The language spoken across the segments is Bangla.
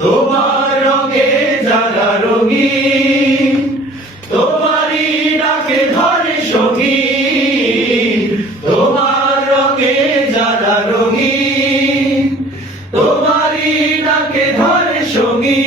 তোমার রঙে যারা রঙিন, তোমারই ডাকে ধরে সঙ্গী তোমার রঙে যারা রঙিন, তোমারই ডাকে ধরে সঙ্গী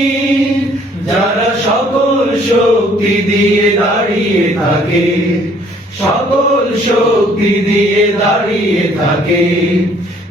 যারা সকল শক্তি দিয়ে দাঁড়িয়ে থাকে, সকল শক্তি দিয়ে দাঁড়িয়ে থাকে,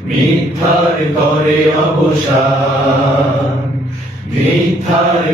মিথ্যার করে অবসান।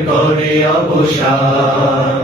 করে অবসান।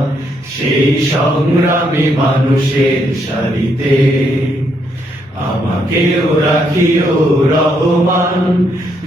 সেই সংগ্রামী মানুষের সারিতে আমাকেও রাখিও রহমান।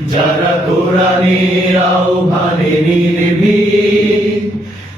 যারা কোরআনের আহ্বানে নির্ভীক,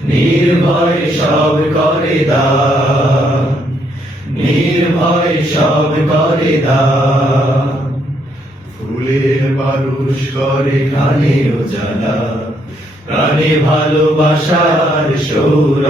নির্ভয় সব করে দান নির্ভয় সব করে দান ফুলের মানুষ করে খানেও জ্বালা। প্রাণে ভালোবাসার সৌর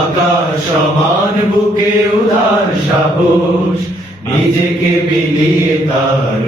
আকাশ সমান, বুকে উদার সাহস, নিজেকে বিলিয়ে তার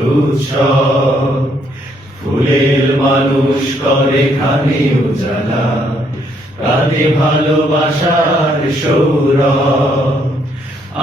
ফুলের মানুষ করে খানে উজালা, প্রাণে ভালোবাসার সৌর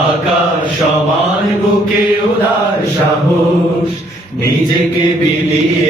আকাশ সমান, বুকে উদার সাহস নিজেকে বিলিয়ে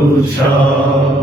উৎসব।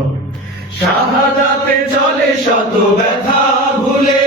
শাহাদাতে চলে শত ব্যথা ভুলে,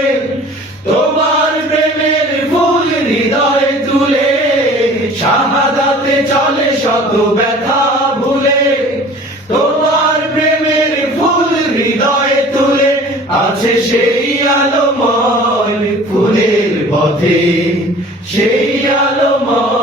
তোমার প্রেমের ফুল হৃদয় তুলে। শাহাদাতে চলে শত ব্যথা ভুলে, তোমার প্রেমের ফুল হৃদয় তুলে। আছে সেই আলোময় ফুলের পথে, সেই আলোময়